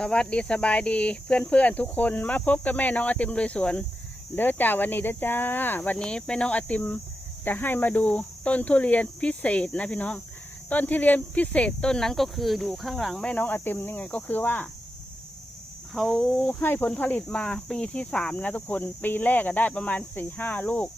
สวัสดีสบายดีเพื่อนเพื่อนทุกคนมาพบกับแม่น้องอติมลุยสวน เด้อจ้าวันนี้เด้อจ้า วันนี้แม่น้องอติมจะให้มาดูต้นทุเรียนพิเศษนะพี่น้อง ต้นทุเรียนพิเศษต้นนั้นก็คืออยู่ข้างหลังแม่น้องอติมนี่ไงก็คือว่าเขาให้ผลผลิตมาปีที่สามนะทุกคน ปีแรกก็ได้ประมาณสี่ห้าลูก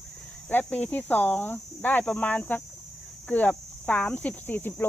และปีที่สองได้ประมาณสักเกือบสามสิบสี่สิบโล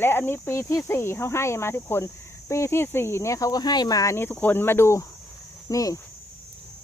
และอันนี้ปีที่สี่เขาให้มาทุกคน ปีที่สี่เนี่ยเขาก็ให้มานี่ทุกคนมาดู นี่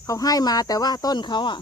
เขาให้มาแต่ว่าต้นเขาอะ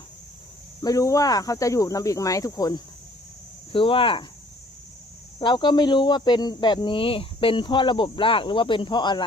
ไม่รู้ว่าเขาจะอยู่นำอีกไหมทุกคน คือว่า เราก็ไม่รู้ว่าเป็นแบบนี้เป็นเพราะระบบรากหรือว่าเป็นเพราะอะไร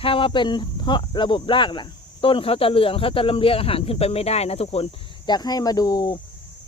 ถ้าว่าเป็นเพราะระบบรากน่ะ ต้นเขาจะเหลืองเขาจะลำเลียงอาหารขึ้นไปไม่ได้นะทุกคนอยากให้มาดู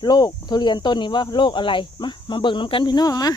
โรคทุเรียนต้นนี้ว่าโรคอะไรมามาเบิ่งน้ำกันพี่น้องมา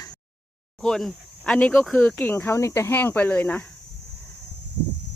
ทุกคน อันนี้ก็คือกิ่งเขานี่จะแห้งไปเลยนะ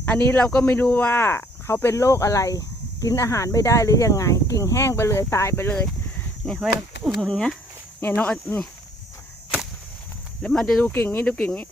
อันนี้เราก็ไม่รู้ว่าเขาเป็นโรคอะไร กินอาหารไม่ได้หรือยังไง กิ่งแห้งไปเลยตายไปเลย เนี่ยไว้โอ้โหเนี้ยเนี่ยน้องอัดนี่แล้วมาดูกิ่งนี้ดูกิ่งนี้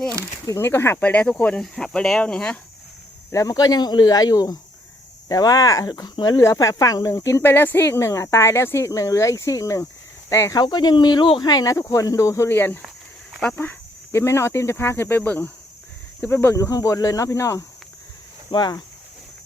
นี่กิ่งนี้ก็หักไปแล้วทุกคนหักไปแล้วนี่ฮะ แล้วมันก็ยังเหลืออยู่ แต่ว่าเหมือนเหลือฝั่งหนึ่งกินไปแล้วซีกหนึ่งอะตายแล้วซีกหนึ่งเหลืออีกซีกหนึ่งแต่เขาก็ยังมีลูกให้นะทุกคนดูทุเรียนป้าป้าเดี๋ยวแม่น้องติมจะพาขึ้นไปเบิ่ง คือไปเบิ่งอยู่ข้างบนเลยเนาะพี่น้อง ว่า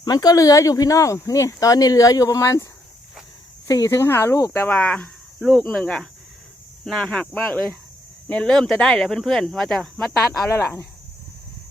มันก็เหลืออยู่พี่น้อง นี่ ตอนนี้เหลืออยู่ประมาณสี่ถึงห้าลูกแต่ว่าลูกหนึ่งอะหน้าหักมากเลย เนี่ยเริ่มจะได้แหละเพื่อนๆว่าจะมาตัดเอาแล้วล่ะ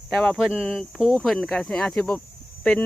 แต่ว่าเพิ่นผู้เพิ่นก็สิอาจจะบ่เป็น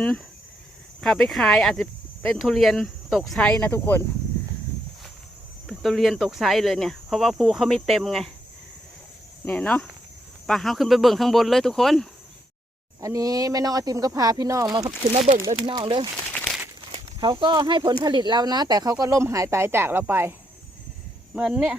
ขับไปขายอาจจะเป็นทุเรียนตกไซนะทุกคนเป็นทุเรียนตกไซเลยเนี่ย เพราะว่าภูเขาไม่เต็มไง เนี่ยเนาะป่ะเขาขึ้นไปเบิ่งข้างบนเลยทุกคน อันนี้แม่น้องอติมก็พาพี่น้องมาขึ้นมาเบิ่งด้วยพี่น้องเด้อเขาก็ให้ผลผลิตเรานะ แต่เขาก็ล่มหายตายจากเราไป เหมือนเนี่ย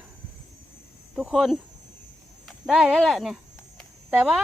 ทุกคนได้แล้วแหละเนี่ย แต่ว่า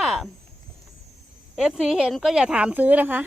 เอฟซีเห็นก็อย่าถามซื้อนะคะ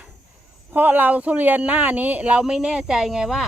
เพราะเราทุเรียนหน้านี้เราไม่แน่ใจไงว่า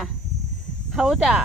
เขาจะ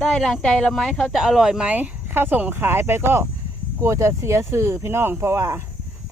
ได้รังใจเราไหมเขาจะอร่อยไหมถ้าส่งขายไปก็กลัวจะเสียสื่อพี่น้องเพราะว่า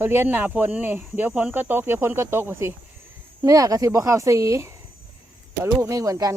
เขาเรียนหนาพลนี่ เดี๋ยวพลก็ตก เดี๋ยวพลก็ตกไปสิ เนื้อกับสิบขาวสีกับลูกนี่เหมือนกัน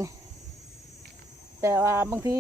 แต่ว่าบางที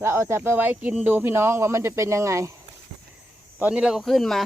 เราเอาจะไปไว้กินดูพี่น้องว่ามันจะเป็นยังไง ตอนนี้เราก็ขึ้นมา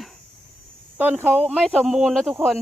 ต้นเขาไม่สมบูรณ์แล้วทุกคน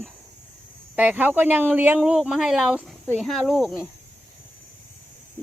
แต่เขาก็ยังเลี้ยงลูกมาให้เราสี่ห้าลูกนี่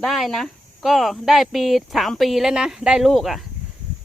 ได้นะ ก็ได้ปีสามปีแล้วนะ ได้ลูกอะ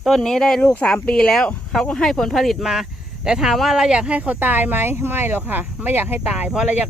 ต้นนี้ได้ลูกสามปีแล้ว เขาก็ให้ผลผลิตมา แต่ถามว่าเราอยากให้เขาตายไหมไม่หรอกค่ะ ไม่อยากให้ตาย เพราะเราอยาก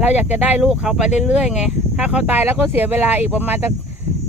เราอยากจะได้ลูกเขาไปเรื่อยๆไงถ้าเขาตายแล้วก็เสียเวลาอีกประมาณจะ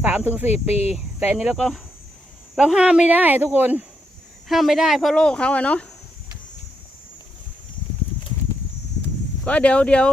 สามถึงสี่ปี แต่อันนี้เราก็เราห้ามไม่ได้ทุกคนห้ามไม่ได้เพราะโรคเขาอะเนาะก็เดี๋ยวเดี๋ยว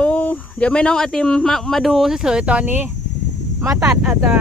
เดี๋ยวแม่น้องอติมมามาดูเฉยๆตอนนี้ มาตัดอาจจะ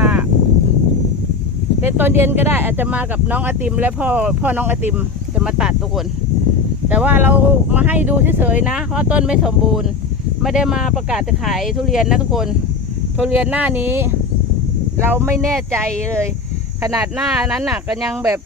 เป็นตอนเย็นก็ได้ อาจจะมากับน้องอติมและพ่อพ่อน้องอติมจะมาตัดทุกคน แต่ว่าเรามาให้ดูเฉยๆนะเพราะต้นไม่สมบูรณ์ ไม่ได้มาประกาศจะขายทุเรียนนะทุกคน ทุเรียนหน้านี้ เราไม่แน่ใจเลย ขนาดหน้านั้นน่ะก็ยังแบบ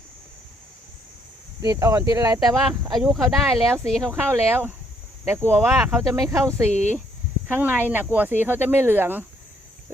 ติดอ่อนติดอะไร แต่ว่าอายุเขาได้แล้วสีเขาเข้าแล้ว แต่กลัวว่าเขาจะไม่เข้าสีข้างในน่ะ กลัวสีเขาจะไม่เหลือง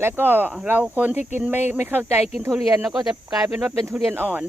แล้วก็เราคนที่กินไม่ไม่เข้าใจกินทุเรียนแล้วก็จะกลายเป็นว่าเป็นทุเรียนอ่อน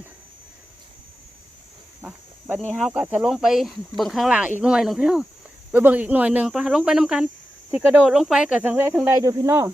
บัดนี้เฮาก็จะลงไปเบิ่งข้างล่างอีกหน่วยหนึ่งพี่น้องไปเบิ่งอีกหน่วยหนึ่งไปลงไปน้กันสิกระโดดลงไปกับสังแรกทางใดอยู่พี่น้อง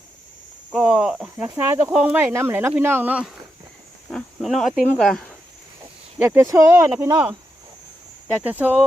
ก็รักษาเจ้าของไว้น้ำไหลเนาะพี่น้องเนาะแม่น้องอติมก็อยากจะโชว์นะพี่น้องอยากจะโชว์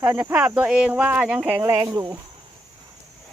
คุณภาพตัวเองว่ายังแข็งแรงอยู่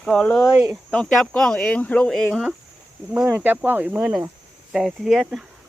ก็เลยต้องจับกล้องเองลงเองเนาะอีกมือหนึ่งจับกล้องอีกมือหนึ่งแต่เสีย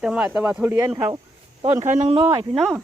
จังหวะต่ว่าทุเรียนเขาต้นเขานังน้อยพี่น้อง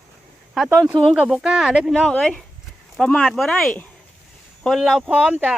ถ้าต้นสูงกับโบก้าได้พี่น้องเอ้ยประมาทบ่ได้ คนเราพร้อมจะ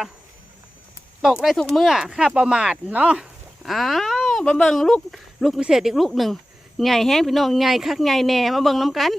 ตกได้ทุกเมื่อค่าประมาทเนาะอ้าวมาเบิ่งลูกลูกพิเศษอีกลูกหนึ่งใหญ่แห้งพี่น้องใหญ่คักใหญ่แน่มาเบิ่งน้ำกัน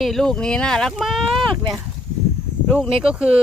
นี่ลูกนี้น่ารักมากเนี่ย ลูกนี้ก็คือ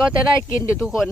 ก็จะได้กินอยู่ทุกคน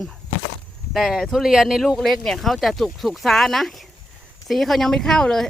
แต่ทุเรียนในลูกเล็กเนี่ยเขาจะสุกสุกซ้านะ สีเขายังไม่เข้าเลย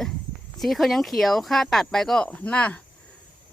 สีเขายังเขียวค่าตัดไปก็น่า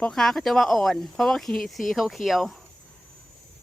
พ่อค้าเขาจะว่าอ่อน เพราะว่าขีสีเขาเขียว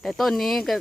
แต่ต้นนี้ก็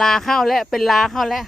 ลาเข้าแล้วเป็นลาเข้าแล้ว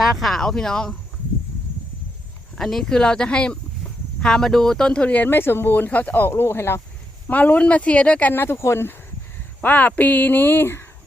ลาขาวพี่น้อง อันนี้คือเราจะให้พามาดูต้นทุเรียนไม่สมบูรณ์เขาจะออกลูกให้เรา มาลุ้นมาเชียร์ด้วยกันนะทุกคน ว่าปีนี้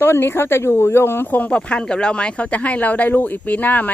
ต้นนี้เขาจะอยู่ยงคงประพันธ์กับเราไหมเขาจะให้เราได้ลูกอีกปีหน้าไหม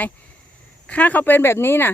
ถ้าเขาเป็นแบบนี้น่ะ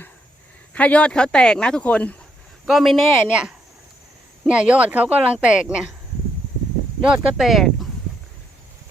ถ้ายอดเขาแตกนะทุกคน ก็ไม่แน่เนี่ย เนี่ย ยอดเขากำลังแตกเนี่ย ยอดก็แตก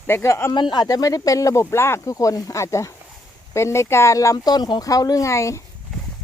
แต่ก็มันอาจจะไม่ได้เป็นระบบรากทุกคนอาจจะเป็นในการลำต้นของเขาหรือไง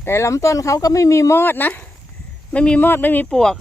แต่ลำต้นเขาก็ไม่มีมอดนะ ไม่มีมอดไม่มีปวก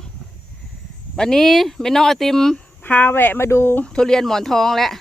วันนี้เมน้องอติมพาแวะมาดูทุเรียนหมอนทองแล้ว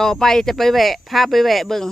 ต่อไปจะไปแวะพาไปแวะเบิง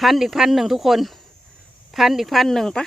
พันอีกพันหนึ่งทุกคน พันอีกพันหนึ่งปะ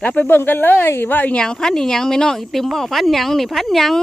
เราไปเบิ่งกันเลย ว่าอีหยังพันอีหยังไม่น้องไอติมว่าพันหยังนี่พันหยัง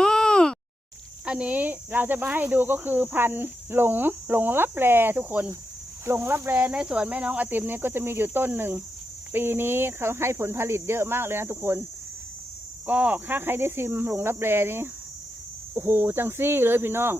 อันนี้เราจะมาให้ดูก็คือพันธ์หลงหลงรับแรทุกคน หลงรับแรในสวนแม่น้องอติมนี่ก็จะมีอยู่ต้นหนึ่ง ปีนี้เขาให้ผลผลิตเยอะมากเลยนะทุกคน ก็ถ้าใครได้ซิมหลงรับแรนี่โอ้โหจังซี่เลยพี่น้อง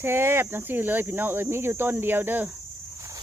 แซ่บจังซี่เลยพี่น้องเอ้ยมีอยู่ต้นเดียวเด้อ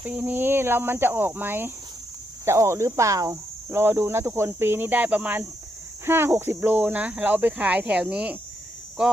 ปีนี้เรามันจะออกไหม จะออกหรือเปล่า รอดูนะทุกคนปีนี้ได้ประมาณห้าหกสิบโลนะ เราเอาไปขายแถวนี้ ก็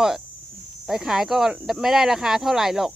ไปขายก็ไม่ได้ราคาเท่าไหร่หรอก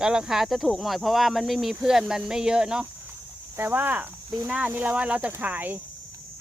ก็ราคาจะถูกหน่อยเพราะว่ามันไม่มีเพื่อนมันไม่เยอะเนาะแต่ว่าปีหน้านี้เราว่าเราจะขาย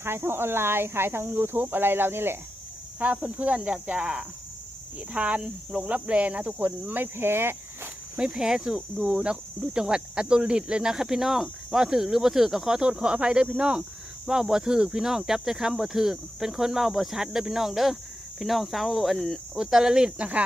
ขายทางออนไลน์ ขายทาง YouTube อะไรเรานี่แหละ ถ้าเพื่อนๆอยากจะทานหลงรับแรนะทุกคนไม่แพ้ ไม่แพ้สุดูนะดูจังหวัดอตตรดิตถ์เลยนะครับพี่น้องว่าถือหรือบ่ถือก็ขอโทษขออภัยด้อพี่น้อง ว่าบ่ถือพี่น้องจับใจคำบ่ถือเป็นคนเมาบ่ชัดเด้อพี่น้องเด้อพี่น้องเศร้าอันอุตรดิตนะคะ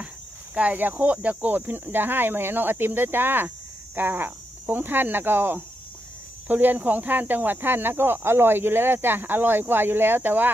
กาอย่าโคอย่าโกรธอย่าให้มาน้องอติมเด้อจ้ากาของท่านนะก็ทุเรียนของท่านจังหวัดท่านนะก็อร่อยอยู่แล้วจ้ะอร่อยกว่าอยู่แล้ว แต่ว่า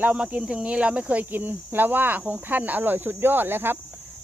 เรามากินถึงนี้เราไม่เคยกินแล้วว่าของท่านอร่อยสุดยอดแล้วครับ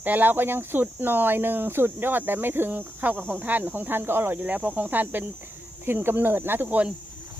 แต่เราก็ยังสุดหน่อยหนึ่งสุดยอดแต่ไม่ถึงเข้ากับของท่านของท่านก็อร่อยอยู่แล้วเพราะของท่านเป็นถิ่นกำเนิดนะทุกคน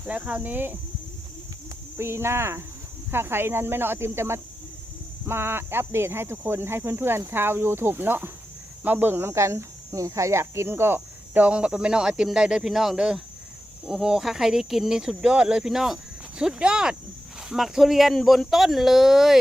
แล้วคราวนี้ ปีหน้าถ้าใครนั้นไม่นอติมจะมามาอัปเดตให้ทุกคนให้เพื่อนๆชาว YouTube เนาะมาเบิ่งน้ำกันนี่ใครอยากกินก็จองไปไม่น้องไอติมได้เด้อพี่น้องเด้อโอ้โหถ้าใครได้กินนี่สุดยอดเลยพี่น้อง สุดยอด หมักทุเรียนบนต้นเลย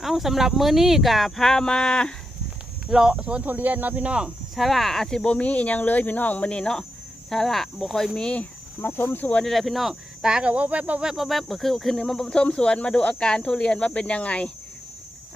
เอาสำหรับมื้อนี้กะพามาเลาะสวนทุเรียนเนาะพี่น้องสาระอาซิโบมีอีกอย่างเลยพี่น้องมื้อนี้เนาะสาระบ่ค่อยมีมาชมสวนนี่แหละพี่น้อง ตากับว่าแวบว่าแวบว่าแวบคือคือนี่มาชมสวนมาดูอาการทุเรียนว่าเป็นยังไง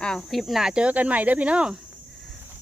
อ้าวคลิปหน้าเจอกันใหม่เด้อพี่น้อง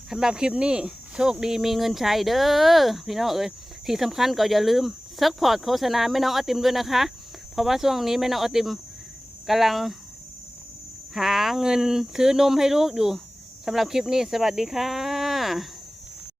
สำหรับคลิปนี้โชคดีมีเงินใช้เด้อพี่น้องเอ้ยที่สำคัญก็อย่าลืมซักพอร์ตโฆษณาแม่น้องอติมด้วยนะคะ เพราะว่าช่วงนี้แม่น้องอติมกำลังหาเงินซื้อนมให้ลูกอยู่สำหรับคลิปนี้สวัสดีค่ะ